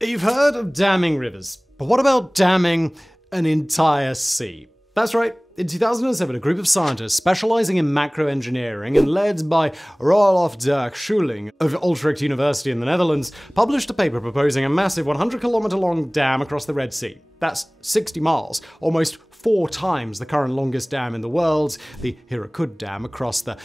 You've heard of damming rivers, but what about damming an entire sea? That's right. In 2007, a group of scientists specializing in macro engineering and led by Roelof Dirk Schuiling of Utrecht University in the Netherlands published a paper proposing a massive 100 kilometer long dam across the Red Sea. That's 60 miles, almost four times the current longest dam in the world, the Hirakud Dam across the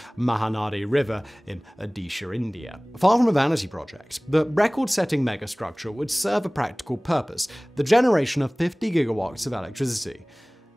Mahanadi River in Odisha, India. Far from a vanity project, the record-setting megastructure would serve a practical purpose, the generation of 50 gigawatts of electricity.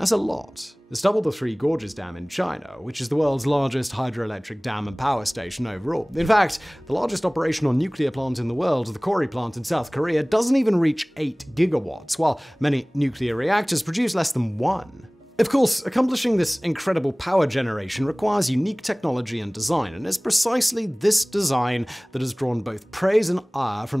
That's a lot. It's double the Three Gorges Dam in China, which is the world's largest hydroelectric dam and power station overall. In fact, the largest operational nuclear plant in the world, the Kori plant in South Korea, doesn't even reach 8 gigawatts, while many nuclear reactors produce less than one. Of course, accomplishing this incredible power generation requires unique technology and design, and it's precisely this design that has drawn both praise and ire from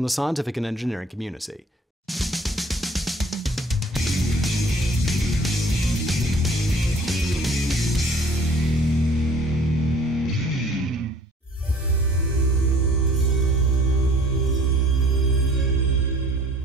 the scientific and engineering community.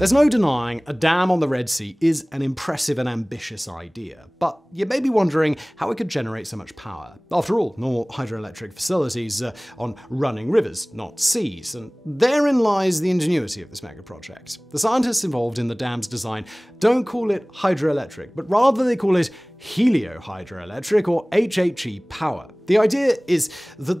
There's no denying a dam on the Red Sea is an impressive and ambitious idea, but you may be wondering how it could generate so much power. After all, normal hydroelectric facilities are on running rivers, not seas, and therein lies the ingenuity of this mega project. The scientists involved in the dam's design don't call it hydroelectric, but rather they call it heliohydroelectric or HHE power. The idea is that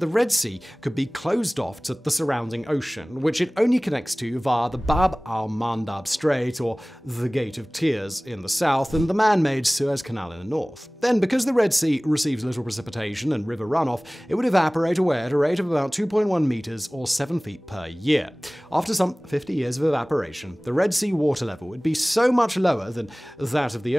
the Red Sea could be closed off to the surrounding ocean, which it only connects to via the Bab al Mandab Strait or the Gate of Tears in the south and the man made Suez Canal in the north. Then, because the Red Sea receives little precipitation and river runoff, it would evaporate away at a rate of about 2.1 meters or 7 feet per year. After some 50 years of evaporation, the Red Sea water level would be so much lower than that of the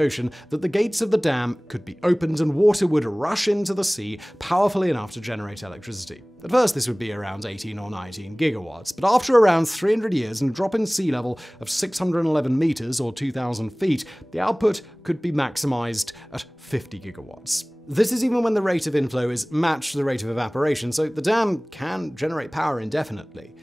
ocean that the gates of the dam could be opened and water would rush into the sea, powerfully enough to generate electricity. At first, this would be around 18 or 19 gigawatts, but after around 300 years and a drop in sea level of 611 meters or 2,000 feet, the output could be maximized at 50 gigawatts. This is even when the rate of inflow is matched to the rate of evaporation, so the dam can generate power indefinitely.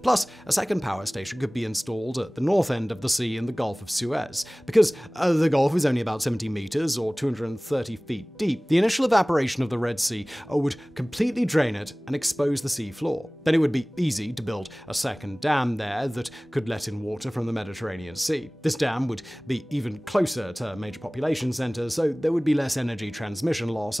Plus, a second power station could be installed at the north end of the sea in the Gulf of Suez. Because uh, the Gulf is only about 70 meters or 230 feet deep, the initial evaporation of the Red Sea uh, would completely drain it and expose the sea floor. Then it would be easy to build a second dam there that could let in water from the Mediterranean Sea. This dam would be even closer to major population centers, so there would be less energy transmission loss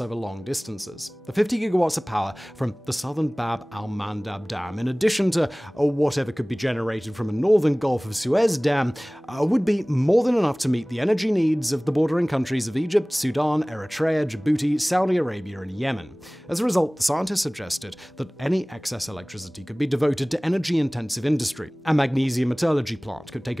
over long distances. The 50 gigawatts of power from the southern Bab al Mandab Dam, in addition to a whatever could be generated from a northern Gulf of Suez dam uh, would be more than enough to meet the energy needs of the bordering countries of Egypt, Sudan, Eritrea, Djibouti, Saudi Arabia, and Yemen. As a result, the scientists suggested that any excess electricity could be devoted to energy-intensive industry. A magnesium metallurgy plant could take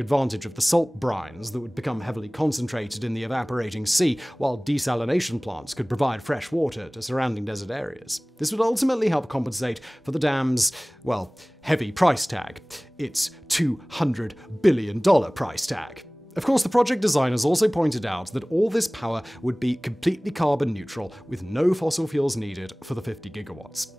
advantage of the salt brines that would become heavily concentrated in the evaporating sea, while desalination plants could provide fresh water to surrounding desert areas. This would ultimately help compensate for the dam's, well, heavy price tag. Its $200 billion price tag. Of course, the project designers also pointed out that all this power would be completely carbon neutral with no fossil fuels needed for the 50 gigawatts.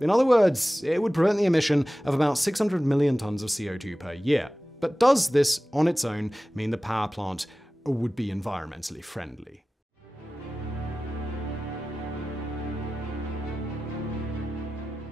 In other words, it would prevent the emission of about 600 million tons of CO2 per year. But does this on its own mean the power plant would be environmentally friendly?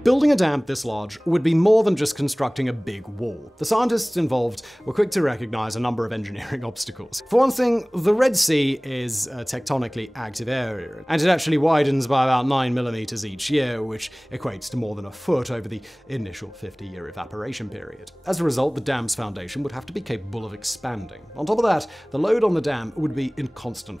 Building a dam this large would be more than just constructing a big wall. The scientists involved were quick to recognize a number of engineering obstacles. For one thing, the Red Sea is a tectonically active area, and it actually widens by about 9 millimeters each year, which equates to more than a foot over the initial 50 year evaporation period. As a result, the dam's foundation would have to be capable of expanding. On top of that, the load on the dam would be in constant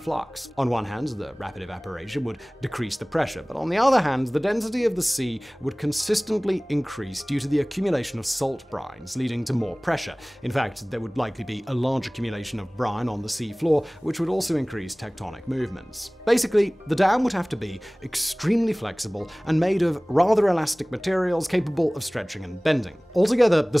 flux. On one hand, the rapid evaporation would decrease the pressure, but on the other hand, the density of the sea would consistently increase due to the accumulation of salt brines, leading to more pressure. In fact, there would likely be a large accumulation of brine on the sea floor, which would also increase tectonic movements. Basically, the dam would have to be extremely flexible and made of rather elastic materials capable of stretching and bending. Altogether, the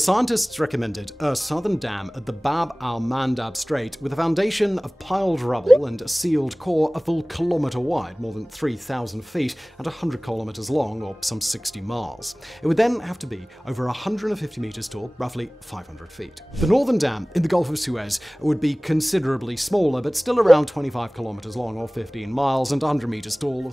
scientists recommended a southern dam at the Bab al Mandab Strait with a foundation of piled rubble and a sealed core a full kilometer wide, more than 3,000 feet, and 100 kilometers long, or some 60 miles Mars. It would then have to be over 150 meters tall, roughly 500 feet. The northern dam in the Gulf of Suez would be considerably smaller, but still around 25 kilometers long or 15 miles and 100 meters tall or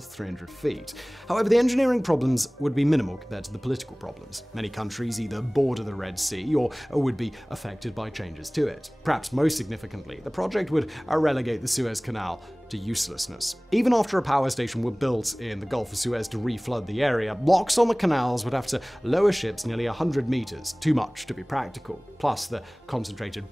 300 feet. However, the engineering problems would be minimal compared to the political problems. Many countries either border the Red Sea or would be affected by changes to it. Perhaps most significantly, the project would relegate the Suez Canal to uselessness. Even after a power station were built in the Gulf of Suez to reflood the area, locks on the canals would have to lower ships nearly 100 meters, too much to be practical. Plus, the concentrated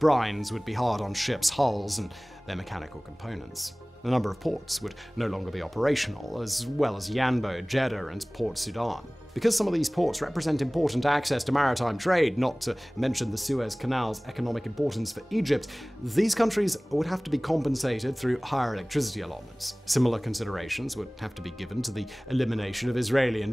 brines would be hard on ships' hulls and their mechanical components. A number of ports would no longer be operational, as well as Yanbu, Jeddah, and Port Sudan. Because some of these ports represent important access to maritime trade, not to mention the Suez Canal's economic importance for Egypt, these countries would have to be compensated through higher electricity allotments. Similar considerations would have to be given to the elimination of Israeli and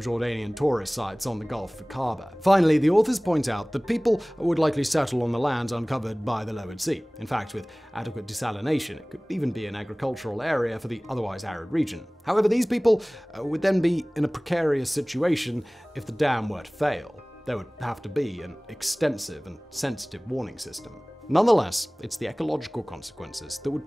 Jordanian tourist sites on the Gulf of Aqaba. Finally, the authors point out that people would likely settle on the land uncovered by the lowered sea. In fact, with adequate desalination, it could even be an agricultural area for the otherwise arid region. However, these people uh, would then be in a precarious situation if the dam were to fail. There would have to be an extensive and sensitive warning system. Nonetheless, it's the ecological consequences that would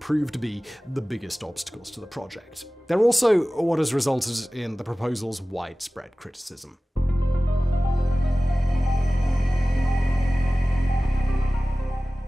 prove to be the biggest obstacles to the project. They're also what has resulted in the proposal's widespread criticism.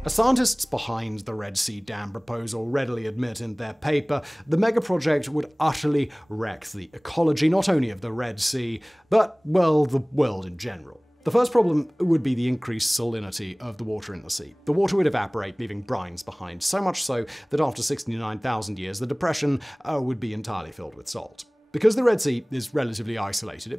As scientists behind the Red Sea Dam proposal readily admit in their paper, the megaproject would utterly wreck the ecology not only of the Red Sea, but, well, the world in general. The first problem would be the increased salinity of the water in the sea. The water would evaporate, leaving brines behind, so much so that after 69,000 years, the depression uh, would be entirely filled with salt. Because the Red Sea is relatively isolated, it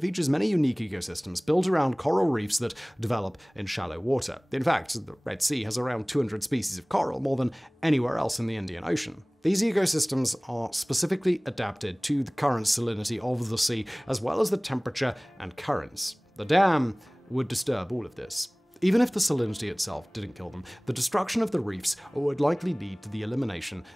features many unique ecosystems built around coral reefs that develop in shallow water. In fact, the Red Sea has around 200 species of coral, more than anywhere else in the Indian Ocean. These ecosystems are specifically adapted to the current salinity of the sea, as well as the temperature and currents. The dam would disturb all of this. Even if the salinity itself didn't kill them, the destruction of the reefs would likely lead to the elimination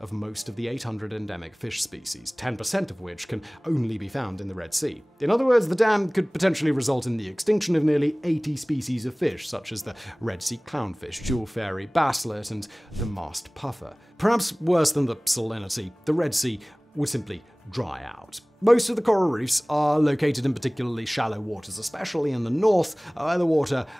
of most of the 800 endemic fish species, 10% of which can only be found in the Red Sea. In other words, the dam could potentially result in the extinction of nearly 80 species of fish, such as the Red Sea clownfish, jewel fairy, basslet, and the masked puffer. Perhaps worse than the salinity, the Red Sea would simply dry out. Most of the coral reefs are located in particularly shallow waters, especially in the north, where the water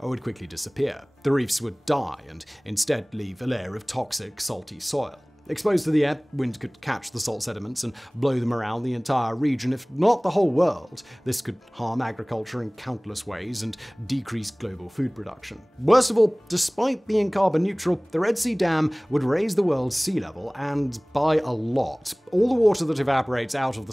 would quickly disappear. The reefs would die and instead leave a layer of toxic, salty soil. Exposed to the air, wind could catch the salt sediments and blow them around the entire region, if not the whole world. This could harm agriculture in countless ways and decrease global food production. Worst of all, despite being carbon neutral, the Red Sea Dam would raise the world's sea level, and by a lot. All the water that evaporates out of the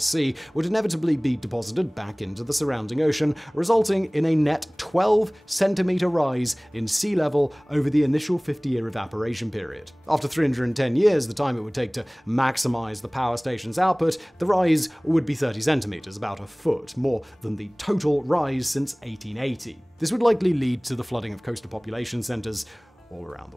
sea would inevitably be deposited back into the surrounding ocean, resulting in a net 12 centimeter rise in sea level over the initial 50 year evaporation period. After 310 years, the time it would take to maximize the power station's output, the rise would be 30 centimeters, about a foot, more than the total rise since 1880. This would likely lead to the flooding of coastal population centers all around the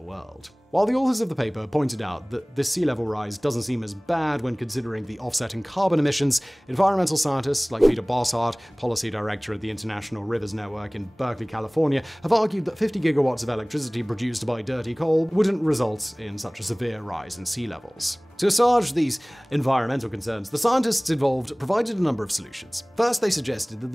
world. While the authors of the paper pointed out that this sea level rise doesn't seem as bad when considering the offsetting carbon emissions, environmental scientists like Peter Bosshard, policy director at the International Rivers Network in Berkeley, California, have argued that 50 gigawatts of electricity produced by dirty coal wouldn't result in such a severe rise in sea levels. To assuage these environmental concerns, the scientists involved provided a number of solutions. First, they suggested that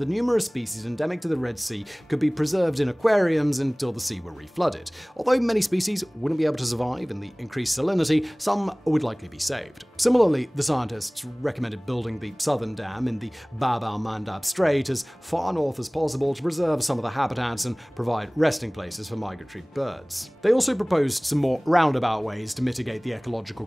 the numerous species endemic to the Red Sea could be preserved in aquariums until the sea were reflooded. Although many species wouldn't be able to survive in the increased salinity, some would likely be saved. Similarly, the scientists recommended building the southern dam in the Bab al Mandab Strait as far north as possible to preserve some of the habitats and provide resting places for migratory birds. They also proposed some more roundabout ways to mitigate the ecological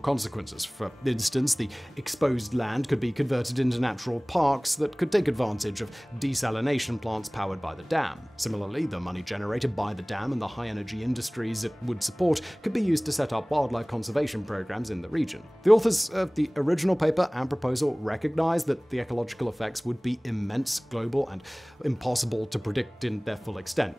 consequences for instance, the exposed land could be converted into natural parks that could take advantage of desalination plants powered by the dam. Similarly, the money generated by the dam and the high energy industries it would support could be used to set up wildlife conservation programs in the region. The authors of the original paper and proposal recognized that the ecological effects would be immense, global, and impossible to predict in their full extent.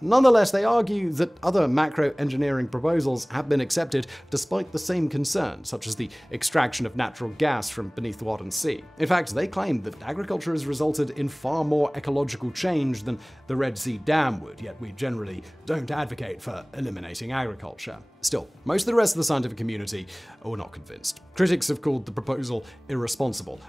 Nonetheless, they argue that other macro engineering proposals have been accepted despite the same concerns, such as the extraction of natural gas from beneath the Wadden Sea. In fact, they claim that agriculture has resulted in far more ecological change than the Red Sea Dam would, yet we generally don't advocate for eliminating agriculture. Still, most of the rest of the scientific community were not convinced. Critics have called the proposal irresponsible,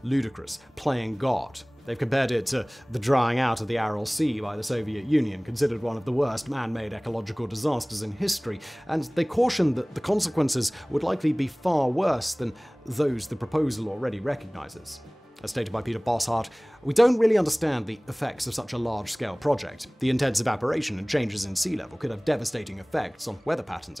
ludicrous, playing God. They've compared it to the drying out of the Aral Sea by the Soviet Union, considered one of the worst man made ecological disasters in history, and they cautioned that the consequences would likely be far worse than those the proposal already recognizes. As stated by Peter Bosshard, we don't really understand the effects of such a large scale project. The intense evaporation and changes in sea level could have devastating effects on weather patterns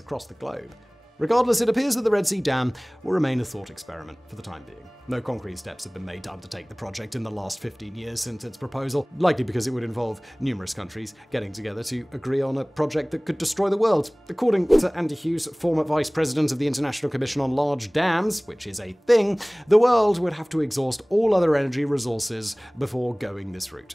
across the globe. Regardless, it appears that the Red Sea Dam will remain a thought experiment for the time being. No concrete steps have been made to undertake the project in the last 15 years since its proposal, likely because it would involve numerous countries getting together to agree on a project that could destroy the world. According to Andy Hughes, former vice president of the International Commission on Large Dams, which is a thing, the world would have to exhaust all other energy resources before going this route.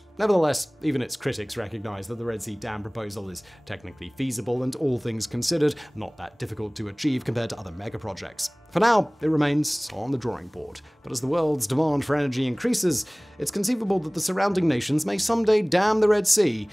Nevertheless, even its critics recognize that the Red Sea Dam proposal is technically feasible and, all things considered, not that difficult to achieve compared to other mega projects. For now, it remains on the drawing board. But as the world's demand for energy increases, it's conceivable that the surrounding nations may someday dam the Red Sea,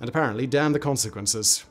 and apparently dam the consequences.